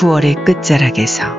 9월의 끝자락에서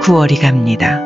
9월이 갑니다.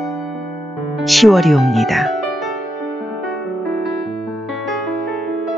10월이 옵니다.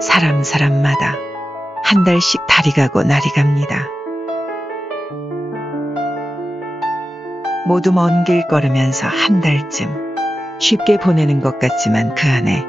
사람 사람마다 한 달씩 달이 가고 날이 갑니다. 모두 먼 길 걸으면서 한 달쯤 쉽게 보내는 것 같지만 그 안에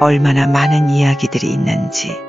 얼마나 많은 이야기들이 있는지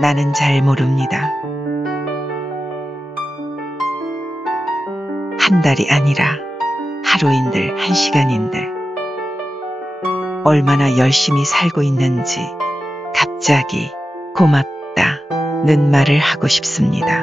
나는 잘 모릅니다. 한 달이 아니라 하루인들, 한 시간인들, 얼마나 열심히 살고 있는지 갑자기 고맙다는 말을 하고 싶습니다.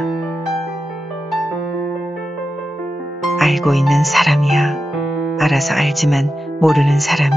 알고 있는 사람이야. 알아서 알지만 모르는 사람이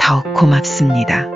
더욱 고맙습니다.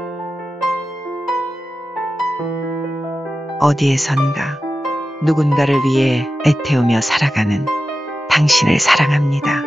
어디에선가 누군가를 위해 애태우며 살아가는 당신을 사랑합니다.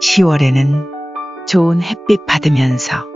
10월에는 좋은 햇빛 받으면서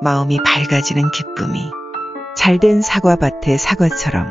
마음이 밝아지는 기쁨이 잘된 사과밭의 사과처럼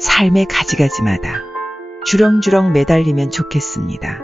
삶의 가지가지마다 주렁주렁 매달리면 좋겠습니다.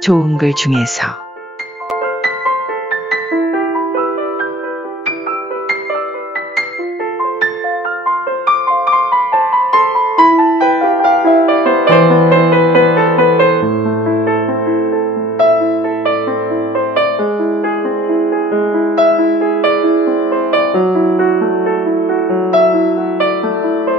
좋은 글 중에서